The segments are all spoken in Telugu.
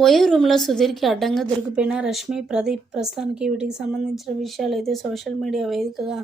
పోయే రూమ్లో సుధీర్కి అడ్డంగా దొరికిపోయిన రష్మి ప్రదీప్ ప్రస్తుతానికి వీటికి సంబంధించిన విషయాలు అయితే సోషల్ మీడియా వేదికగా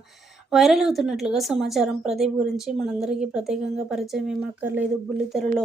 వైరల్ అవుతున్నట్లుగా సమాచారం. ప్రదీప్ గురించి మనందరికీ ప్రత్యేకంగా పరిచయం ఏమక్కర్లేదు. అక్కర్లేదు బుల్లితెరలో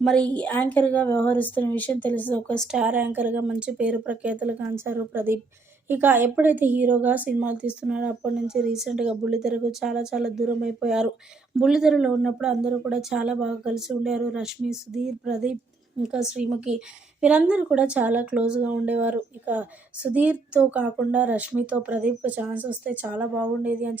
మరి యాంకర్గా వ్యవహరిస్తున్న విషయం తెలిసి. ఒక స్టార్ యాంకర్గా మంచి పేరు ప్రఖ్యాతులు కాంచారు ప్రదీప్. ఇక ఎప్పుడైతే హీరోగా సినిమాలు తీస్తున్నాడో అప్పటి నుంచి రీసెంట్గా బుల్లితెరకు చాలా చాలా దూరం అయిపోయారు. బుల్లితెరలో ఉన్నప్పుడు అందరూ కూడా చాలా బాగా కలిసి ఉండారు రష్మి సుధీర్ ప్రదీప్ ఇంకా శ్రీముఖి. వీరందరూ కూడా చాలా క్లోజ్గా ఉండేవారు. ఇక సుధీర్తో కాకుండా రష్మితో ప్రదీప్కి ఛాన్స్ వస్తే చాలా బాగుండేది అని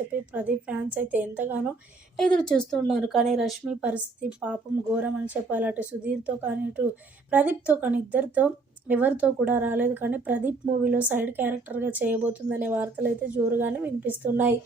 చెప్పి ప్రదీప్ ఫ్యాన్స్ అయితే ఎంతగానో ఎదురు చూస్తున్నారు కానీ రష్మి పరిస్థితి పాపం ఘోరం అని చెప్పాలి. అటు సుధీర్తో కానీ ఇటు ప్రదీప్తో కానీ ఇద్దరితో ఎవరితో కూడా రాలేదు. కానీ ప్రదీప్ మూవీలో సైడ్ క్యారెక్టర్గా చేయబోతుందనే వార్తలు అయితే జోరుగానే వినిపిస్తున్నాయి.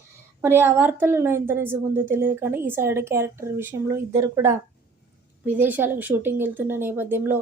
మరి ఆ వార్తలలో ఎంత నిజం ఉందో తెలియదు. కానీ ఈ సైడ్ క్యారెక్టర్ విషయంలో ఇద్దరు కూడా విదేశాలకు షూటింగ్ వెళ్తున్న నేపథ్యంలో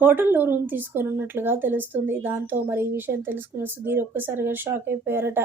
హోటల్లో రూమ్ తీసుకొని ఉన్నట్లుగా తెలుస్తుంది. దాంతో మరి ఈ విషయం తెలుసుకున్న సుధీర్ ఒక్కసారిగా షాక్ అయిపోయారట.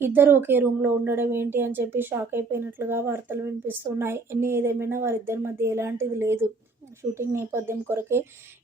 ఇద్దరు ఒకే రూమ్లో ఉండడం ఏంటి అని చెప్పి షాక్ అయిపోయినట్లుగా వార్తలు వినిపిస్తున్నాయి. ఎన్ని ఏదేమైనా వారిద్దరి మధ్య ఎలాంటిది లేదు. షూటింగ్ నేపథ్యం కొరకే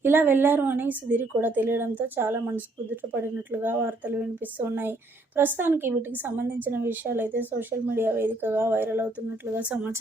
ఇలా వెళ్ళారు అని సుధీర్ కూడా తెలియడంతో చాలా మనసు కుదుటపడినట్లుగా వార్తలు వినిపిస్తున్నాయి. ప్రస్తుతానికి వీటికి సంబంధించిన విషయాలు అయితే సోషల్ మీడియా వేదికగా వైరల్ అవుతున్నట్లుగా సమాచారం